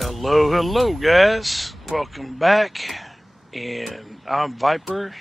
Hello, hello, guys. Welcome back. And I'm Viper.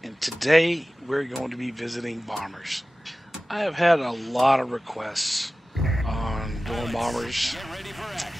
And today we're going to be visiting bombers. I have had a lot of requests on doing bombers.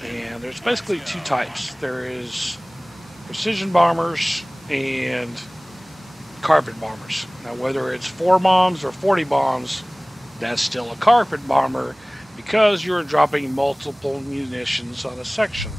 And there's basically two types there is precision bombers and carpet bombers. Now, whether it's four bombs or 40 bombs, that's still a carpet bomber because you're dropping multiple munitions on a section.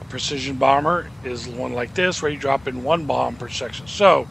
A precision bomber is one like this where you drop in one bomb per section. So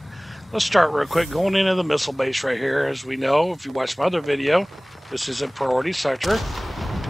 let's start real quick going into the missile base right here. As we know, if you watch my other video, this is a priority sector.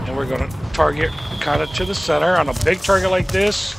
And we're going to target kind of to the center on a big target like this.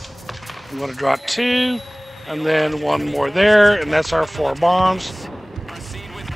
We want to drop two and then one more there, and that's our four bombs.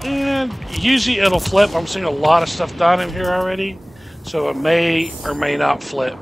And usually it'll flip. I'm seeing a lot of stuff done in here already. So it may or may not flip.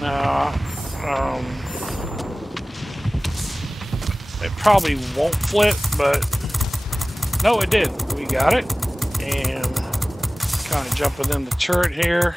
Now, um, it probably won't flip, but no, it did. We got it. And kind of jumping in the turret here.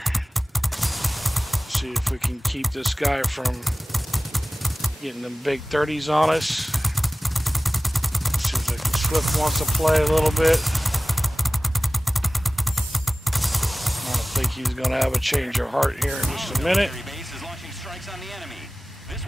See if we can keep this guy from getting them big 30s on us. Swift wants to play a little bit. I think he's going to have a change of heart here in just a minute.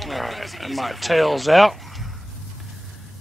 Alright, and my tail's out.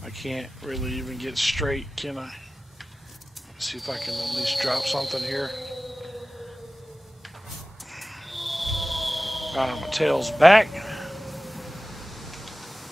I can't really even get straight, can I? Let's see if I can at least drop something here. Alright, my tail's back.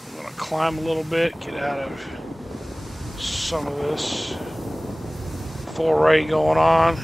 I'm going to climb a little bit, get out of some of this foray going on.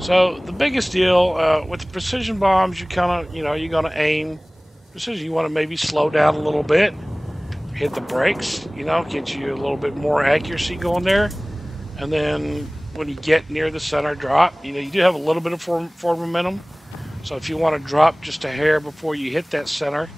So the biggest deal uh, with the precision bombs, you kind of, you know, you're going to aim precision. You want to maybe slow down a little bit, hit the brakes, you know, get you a little bit more accuracy going there. And then when you get near the center drop, you know, you do have a little bit of forward, momentum. So if you want to drop just a hair before you hit that center,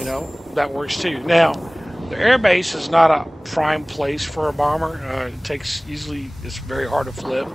you know, that works too. Now, the airbase is not a prime place for a bomber. Uh, it takes easily, it's very hard to flip.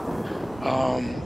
Um,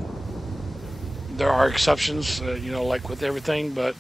there are exceptions, uh, you know, like with everything, but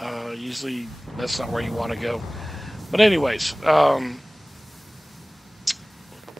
uh, usually that's not where you want to go. But anyways, um,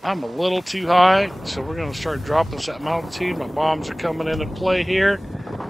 I'm a little too high, so we're going to start dropping some altitude. My bombs are coming into play here.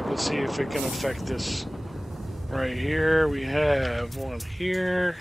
Let's see if it can affect this Right here we have one here.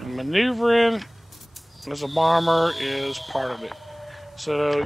And maneuvering as a bomber is part of it. So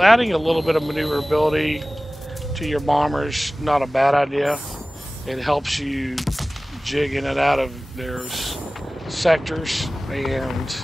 adding a little bit of maneuverability to your bombers, not a bad idea. It helps you jig in and out of their sectors and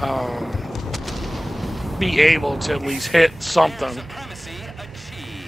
um, be able to at least hit something.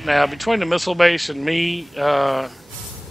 Now, between the missile base and me, uh,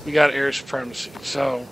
we got air supremacy. So,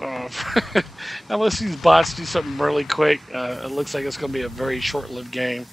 uh, unless these bots do something really quick, uh, it looks like it's going to be a very short-lived game.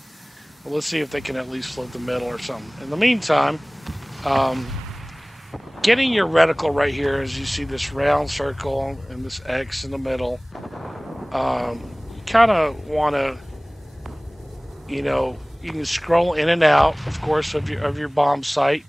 Well, let's see if they can at least float the middle or something. In the meantime, um, getting your reticle right here as you see this round circle and this X in the middle, um, you kind of want to, you know, you can scroll in and out, of course, of your of your bomb sight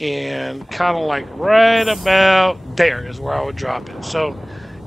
and kind of like right about there is where I would drop it. So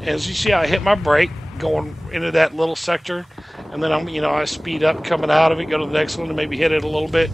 as you see, I hit my brake going into that little sector, and then I'm, you know, I speed up coming out of it, go to the next one, and maybe hit it a little bit,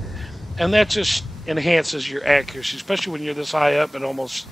and that just enhances your accuracy, especially when you're this high up at almost,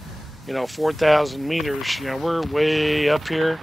you know, 4,000 meters. You know, we're way up here,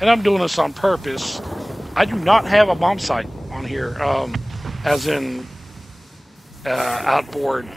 and I'm doing this on purpose. I do not have a bomb sight on here, um, as in uh, outboard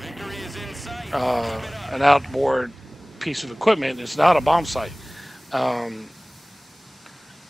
uh, an outboard piece of equipment. It's not a bomb sight. Um,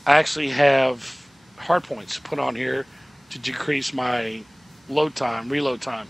I actually have hard points put on here to decrease my load time, reload time.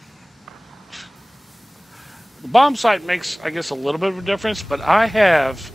The bomb sight makes, I guess, a little bit of a difference, but I have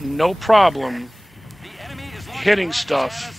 no problem hitting stuff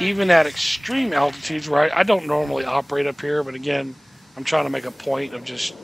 even at extreme altitudes I, I don't normally operate up here, but again, I'm trying to make a point of just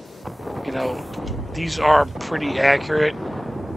you know, these are pretty accurate,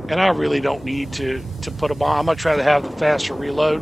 and I really don't need to, to put a bomb. I'm going to try to have the faster reload,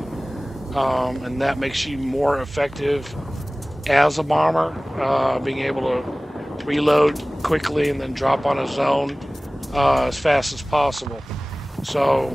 um, and that makes you more effective as a bomber, uh, being able to reload quickly and then drop on a zone uh, as fast as possible. So,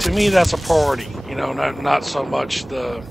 to me, that's a priority. You know, not not so much the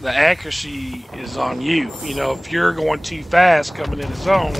the accuracy is on you. You know, if you're going too fast coming in the zone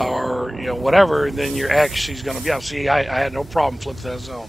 or you know whatever, then your accuracy is going to be up. See, I, I had no problem flipping that zone,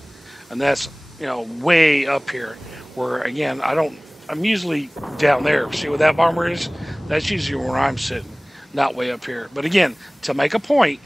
and that's you know way up here. Where again, I don't. I'm usually down there. See where that bomber is? That's usually where I'm sitting, not way up here. But again, to make a point,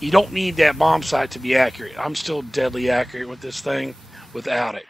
you don't need that bomb sight to be accurate. I'm still deadly accurate with this thing without it.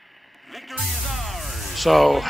So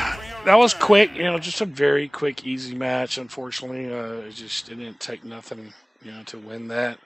that was quick, you know, just a very quick, easy match. Unfortunately, uh, it just it didn't take nothing, you know, to win that.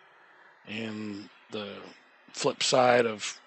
And the flip side of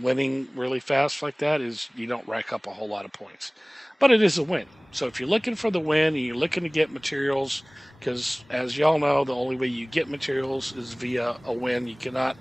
winning really fast like that is you don't rack up a whole lot of points, but it is a win. So if you're looking for the win and you're looking to get materials, because as y'all know, the only way you get materials is via a win. You cannot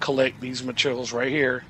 collect these materials right here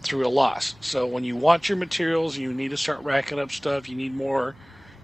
through a loss. So when you want your materials, you need to start racking up stuff. You need more,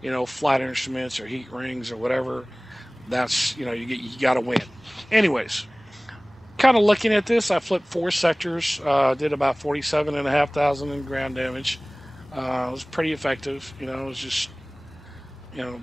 you know, flight instruments or heat rings or whatever. That's you know you get you got to win. Anyways, kind of looking at this, I flipped four sectors, uh, did about forty-seven and a half thousand in ground damage. Uh, it was pretty effective. You know, it was just you know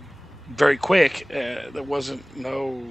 very quick. Uh, there wasn't no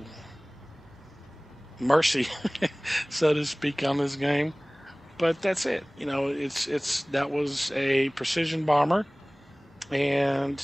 mercy, so to speak, on this game but that's it. You know, it's it's that was a precision bomber, and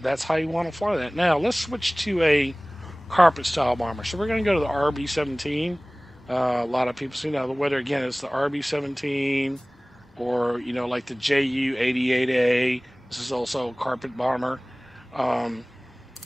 that's how you want to fly that. Now let's switch to a carpet style bomber. So we're going to go to the RB-17. Uh, a lot of people see now the weather again is the RB-17, or you know like the JU-88A. This is also a carpet bomber. Um,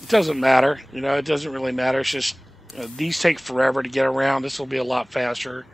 it doesn't matter. You know, it doesn't really matter. It's just uh, these take forever to get around. This will be a lot faster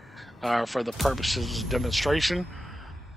uh, for the purposes of demonstration.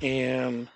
And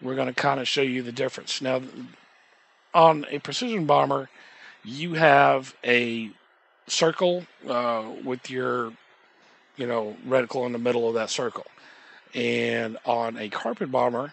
we're going to kind of show you the difference. Now, on a precision bomber, you have a circle uh, with your, you know, reticle in the middle of that circle. And on a carpet bomber,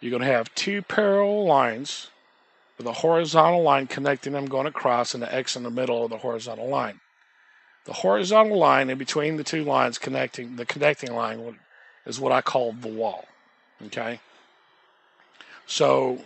you're going to have two parallel lines with a horizontal line connecting them going across and the X in the middle of the horizontal line. The horizontal line in between the two lines connecting the connecting line is what I call the wall. Okay? So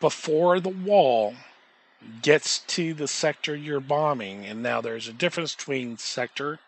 before the wall gets to the sector you're bombing, and now there's a difference between sector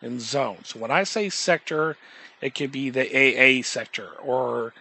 and zone. So when I say sector, it could be the AA sector or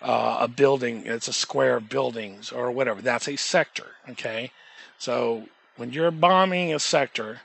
uh, a building, it's a square of buildings or whatever. That's a sector, okay? So when you're bombing a sector,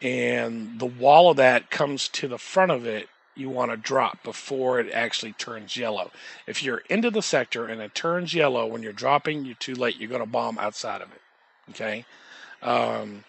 and the wall of that comes to the front of it, you want to drop before it actually turns yellow. If you're into the sector and it turns yellow when you're dropping, you're too late. You're going to bomb outside of it. Okay? Um,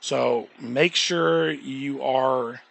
so make sure you are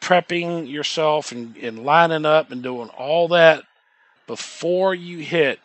prepping yourself and, and lining up and doing all that before you hit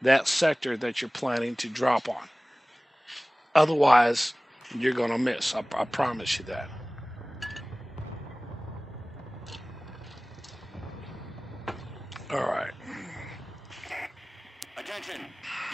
that sector that you're planning to drop on. Otherwise, you're going to miss. I, I promise you that. All right. Attention.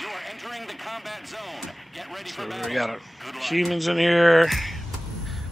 You are entering the combat zone. Get ready so for battle. We got a, humans in here.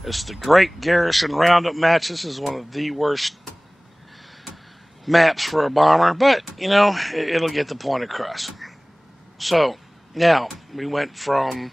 It's the Great Garrison Roundup match. This is one of the worst maps for a bomber, but you know, it, it'll get the point across. So, now we went from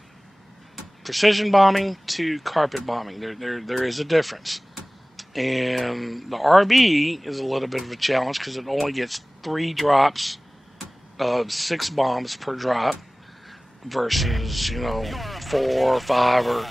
precision bombing to carpet bombing. There, there, there is a difference. And the RB is a little bit of a challenge because it only gets three drops of six bombs per drop versus, you know, four or five or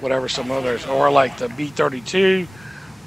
whatever some others. Or like the B 32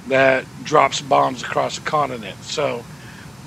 that drops bombs across the continent. So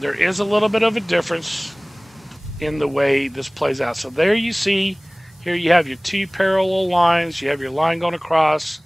there is a little bit of a difference in the way this plays out. So there you see here you have your two parallel lines. You have your line going across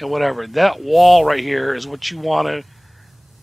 and whatever. That wall right here is what you want to...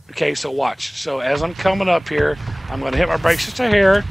Okay, so watch. So as I'm coming up here, I'm going to hit my brakes just a hair.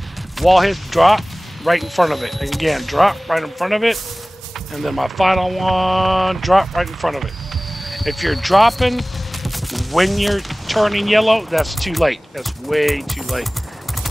Wall hit, drop right in front of it. Again, drop right in front of it. And then my final one, drop right in front of it. If you're dropping when you're turning yellow, that's too late. That's way too late.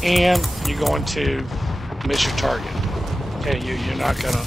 And you're going to miss your target. Okay, you, you're not gonna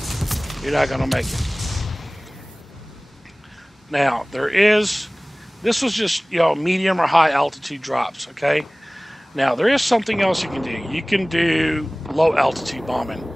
you're not gonna make it. Now there is this was just you know medium or high altitude drops. Okay. Now there is something else you can do. You can do low altitude bombing.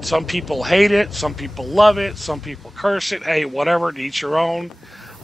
Some people hate it. Some people love it. Some people curse it. Hey, whatever, to your own.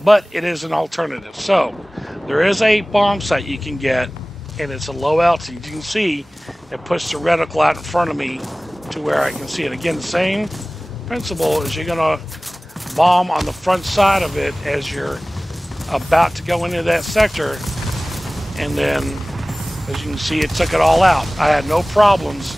But it is an alternative. So there is a bomb sight you can get, and it's a low altitude. You can see it puts the reticle out in front of me to where I can see it. Again, the same principle is you're going to bomb on the front side of it as you're about to go into that sector. And then, as you can see, it took it all out. I had no problems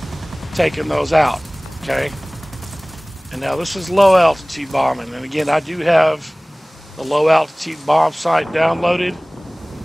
taking those out. Okay. And now this is low altitude bombing. And again, I do have the low altitude bomb sight downloaded.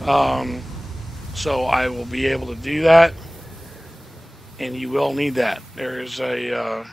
Um, so I will be able to do that. And you will need that. There is a uh,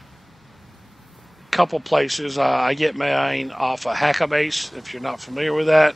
couple places. Uh, I get mine off of Hackabase, if you're not familiar with that.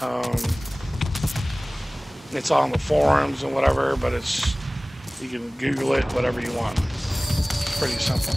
Um, it's on the forums and whatever, but it's you can Google it, whatever you want. It's pretty simple.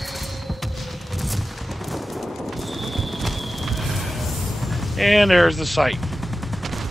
And there's the sight.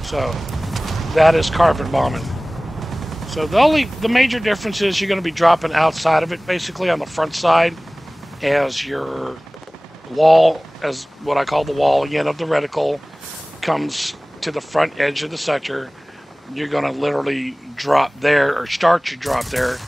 So that is carpet bombing. So the only the major difference is you're going to be dropping outside of it, basically on the front side, as your wall, as what I call the wall again of the reticle, comes to the front edge of the sector. You're going to literally drop there or start your drop there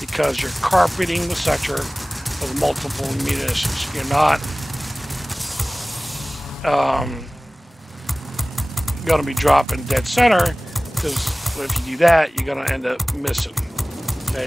because you're carpeting the sector with multiple munitions. You're not um, going to be dropping dead center because if you do that, you're going to end up missing. Okay.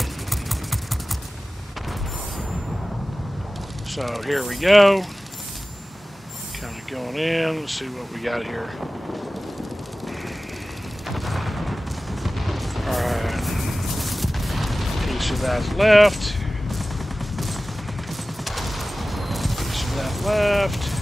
So here we go. Kind of going in. Let's see what we got here. Alright. Piece of that left. Piece of that left.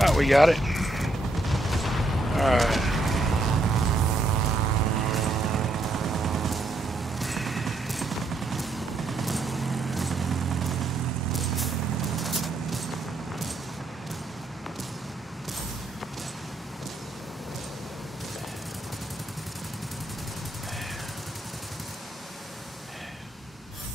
Oh, we got it. Alright.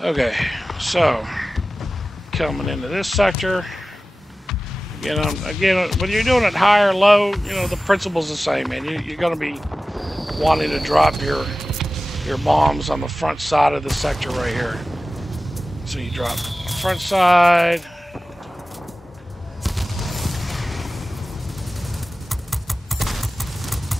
Okay, so coming into this sector, you know, again, when you're doing it high or low, you know, the principle's the same, man. You, you're going to be wanting to drop your your bombs on the front side of the sector right here. So you drop front side.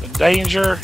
The danger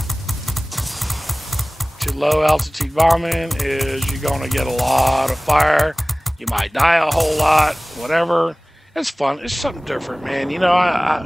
to low altitude bombing is you're going to get a lot of fire. You might die a whole lot, whatever. It's fun. It's something different, man. You know, I, I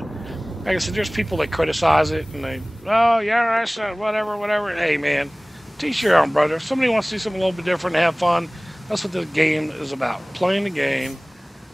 like I said, there's people that criticize it and they, oh, yeah, that's uh, whatever, whatever. Hey, man, teach your own, brother. If somebody wants to do something a little bit different and have fun, that's what the game is about. Playing the game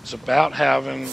is about having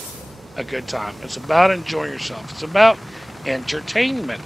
a good time. It's about enjoying yourself. It's about entertainment.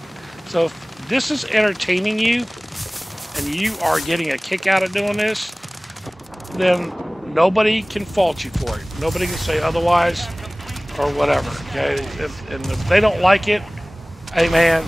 So if this is entertaining you, and you are getting a kick out of doing this, then nobody can fault you for it. Nobody can say otherwise or whatever. Okay, if, and if they don't like it, hey man,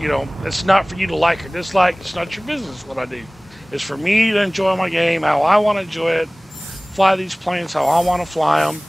you know it's not for you to like or dislike. It's not your business what I do. It's for me to enjoy my game how I want to enjoy it, fly these planes how I want to fly them,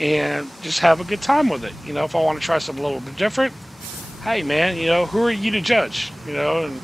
and just have a good time with it. You know, if I want to try something a little bit different, hey man, you know who are you to judge? You know, and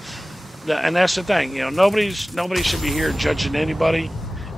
and that's the thing. You know, nobody's nobody should be here judging anybody.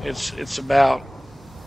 It's it's about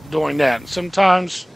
doing that. And sometimes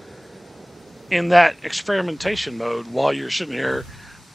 in that experimentation mode, while you're sitting here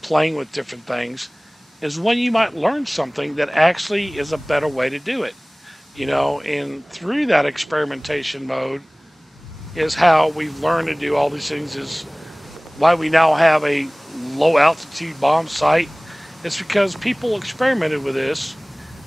playing with different things, is when you might learn something that actually is a better way to do it. You know, and through that experimentation mode is how we've learned to do all these things. Is why we now have a low altitude bomb sight it's because people experimented with this.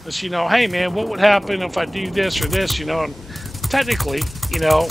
It's, you know, hey man, what would happen if I do this or this, you know? And technically, you know,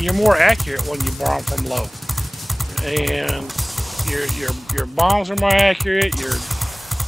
you're more accurate when you bomb from low. And your your your bombs are more accurate, your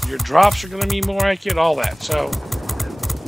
your drops are gonna be more accurate, all that. So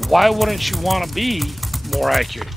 why wouldn't you want to be more accurate?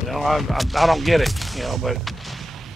You know, I, I, I don't get it, you know, but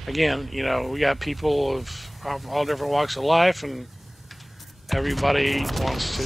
again, you know, we got people of all different walks of life and everybody wants to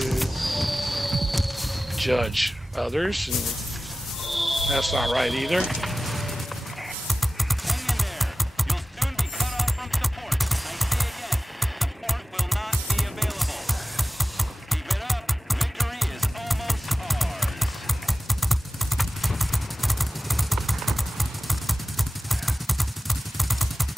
judge others and that's not right either.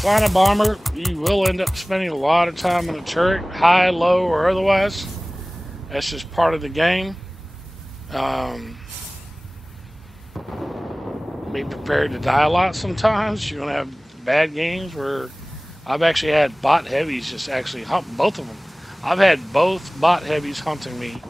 Flying a bomber, you will end up spending a lot of time in a turret, high, low, or otherwise. That's just part of the game. Um, be prepared to die a lot sometimes. You're going to have bad games where I've actually had bot heavies just actually hunt both of them. I've had both bot heavies hunting me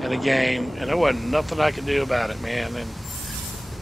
in a game, and there wasn't nothing I could do about it, man. And,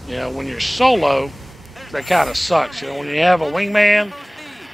you know, when you're solo, that kind of sucks. You know, when you have a wingman,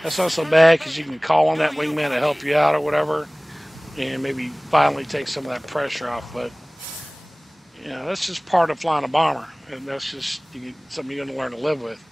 that's not so bad because you can call on that wingman to help you out or whatever, and maybe finally take some of that pressure off. But you know, that's just part of flying a bomber, and that's just you, something you're going to learn to live with.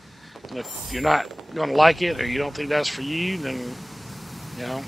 And if you're not going to like it or you don't think that's for you, then you know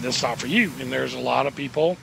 that's not for you. And there's a lot of people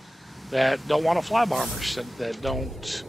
that don't want to fly bombers that, that don't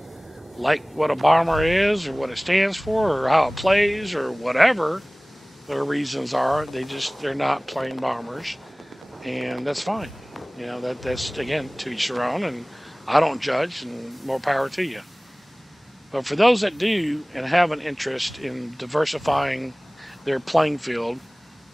like what a bomber is or what it stands for or how it plays or whatever their reasons are. They just they're not playing bombers, and that's fine. You know that that's again to each their own, and I don't judge, and more power to you. But for those that do and have an interest in diversifying their playing field,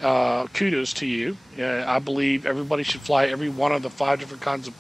uh, kudos to you. Uh, I believe everybody should fly every one of the five different kinds of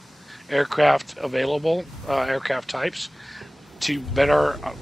aircraft available, uh, aircraft types to better uh,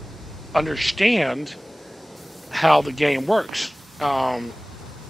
understand how the game works. Um,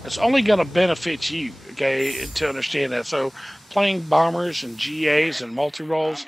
it's only going to benefit you, okay, to understand that. So playing bombers and GAs and multi roles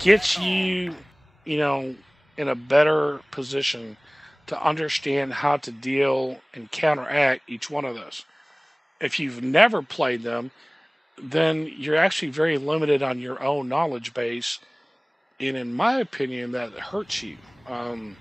gets you, you know, in a better position to understand how to deal and counteract each one of those. If you've never played them, then you're actually very limited on your own knowledge base and in my opinion, that hurts you. Um,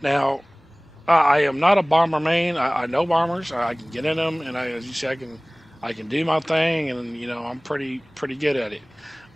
now, I am not a bomber main. I, I know bombers. I, I, can get in them, and I, as you say, I can, I can do my thing, and you know, I'm pretty, pretty good at it.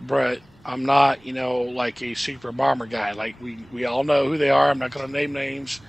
But I'm not, you know, like a super bomber guy. Like we, we all know who they are. I'm not going to name names,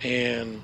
and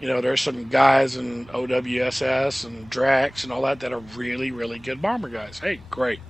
you know, there's some guys in OWSS and Drax and all that that are really, really good bomber guys. Hey, great.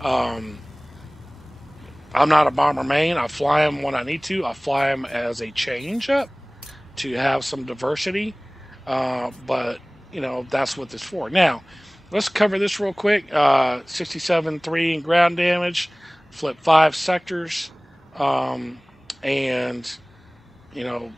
Um, I'm not a bomber main. I fly them when I need to. I fly them as a change up to have some diversity. Uh, but, you know, that's what this for. Now, let's cover this real quick. Uh, 67.3 in ground damage, flip five sectors, um, and, you know,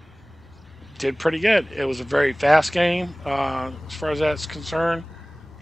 did pretty good. It was a very fast game uh, as far as that's concerned.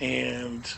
And,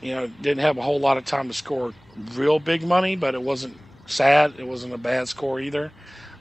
you know, didn't have a whole lot of time to score real big money, but it wasn't sad. It wasn't a bad score either.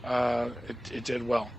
Uh, it, it, did well.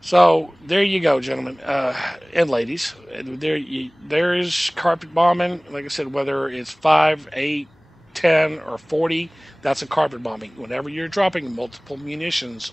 So there you go, gentlemen uh, and ladies. There, you, there is carpet bombing. Like I said, whether it's five, eight, ten, or forty, that's a carpet bombing. Whenever you're dropping multiple munitions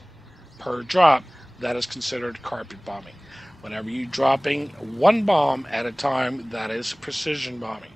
per drop, that is considered carpet bombing. Whenever you're dropping one bomb at a time, that is precision bombing.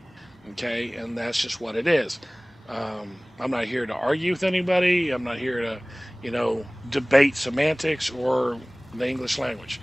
Okay, and that's just what it is. Um, I'm not here to argue with anybody. I'm not here to, you know, debate semantics or the English language.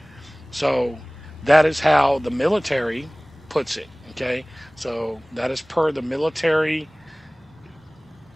So that is how the military puts it. Okay, so that is per the military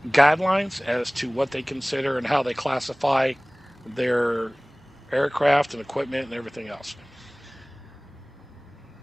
guidelines as to what they consider and how they classify their aircraft and equipment and everything else.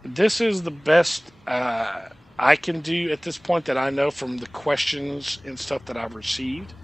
This is the best. Uh, I can do at this point that I know from the questions and stuff that I've received.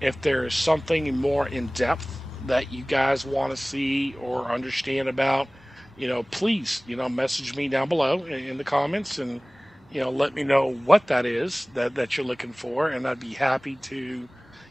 If there is something more in depth that you guys want to see or understand about, you know, please, you know, message me down below in the comments and, you know, let me know what that is that, that you're looking for. And I'd be happy to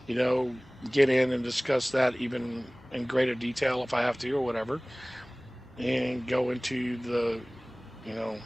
you know, get in and discuss that even in greater detail if I have to or whatever, and go into the, you know,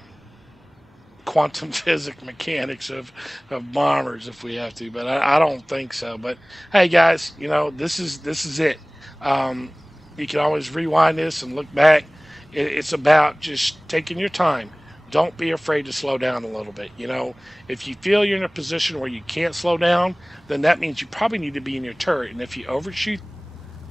quantum physics mechanics of, of bombers if we have to, but I, I, don't think so. But hey, guys, you know this is this is it. Um, you can always rewind this and look back. It, it's about just taking your time. Don't be afraid to slow down a little bit. You know, if you feel you're in a position where you can't slow down, then that means you probably need to be in your turret. And if you overshoot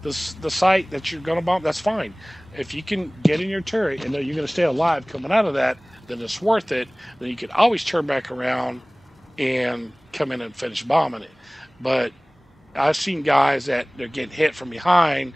the, the site that you're going to bomb, that's fine. If you can get in your turret and know you're going to stay alive coming out of that, then it's worth it. Then you can always turn back around and come in and finish bombing it. But I've seen guys that they're getting hit from behind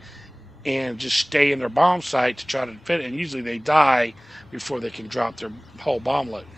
and just stay in their bomb sight to try to defend and usually they die before they can drop their whole bomb load.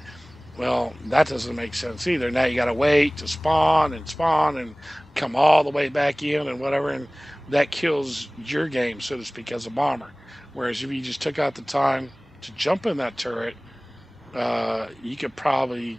Well, that doesn't make sense either. Now you got to wait to spawn and spawn and come all the way back in and whatever, and that kills your game, so to speak, as a bomber. Whereas if you just took out the time to jump in that turret, uh, you could probably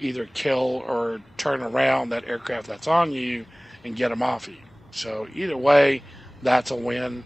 either kill or turn around that aircraft that's on you and get them off you. So either way, that's a win,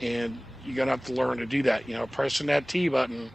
and you're gonna have to learn to do that. You know, pressing that T button,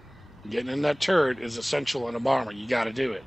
getting in that turret is essential in a bomber. You got to do it.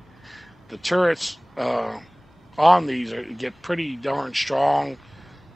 The turrets uh, on these are, get pretty darn strong.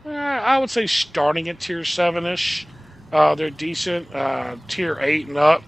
Uh, I would say starting at tier seven ish, uh, they're decent. Uh, tier eight and up,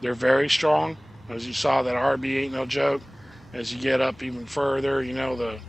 they're very strong. As you saw, that RB ain't no joke. As you get up even further, you know the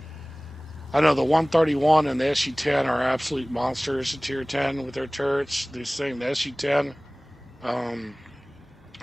I know the 131 and the SU-10 are absolute monsters at Tier 10 with their turrets. This thing, the SU-10, um,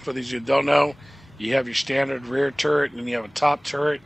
for these who don't know, you have your standard rear turret and you have a top turret.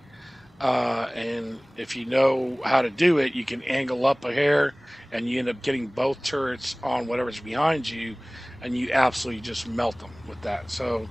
Uh, and if you know how to do it, you can angle up a hair and you end up getting both turrets on whatever's behind you, and you absolutely just melt them with that. So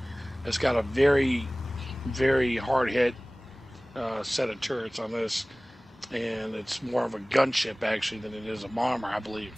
it's got a very, very hard hit uh, set of turrets on this and it's more of a gunship actually than it is a bomber, I believe.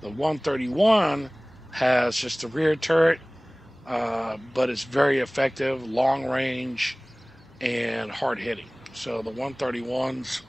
The 131 has just a rear turret, uh, but it's very effective, long range, and hard hitting. So the 131s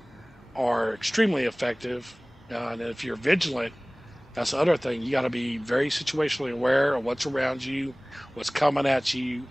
are extremely effective, uh, and if you're vigilant, that's the other thing. You got to be very situationally aware of what's around you, what's coming at you.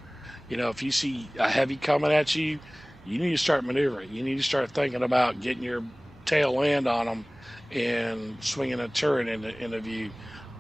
You know, if you see a heavy coming at you, you need to start maneuvering. You need to start thinking about getting your tail end on them and swinging a turret into, into view,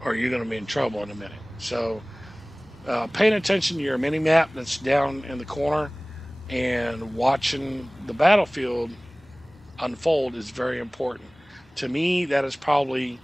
or you're going to be in trouble in a minute. So, uh, paying attention to your mini map that's down in the corner and watching the battlefield unfold is very important. To me, that is probably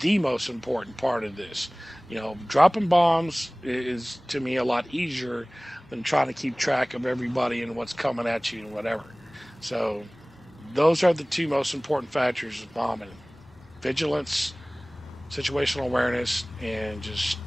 the most important part of this. You know, dropping bombs is to me a lot easier than trying to keep track of everybody and what's coming at you and whatever. So, those are the two most important factors of bombing vigilance, situational awareness, and just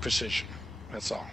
precision. That's all.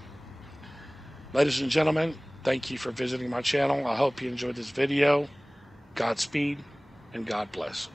Ladies and gentlemen, thank you for visiting my channel. I hope you enjoyed this video. Godspeed and God bless.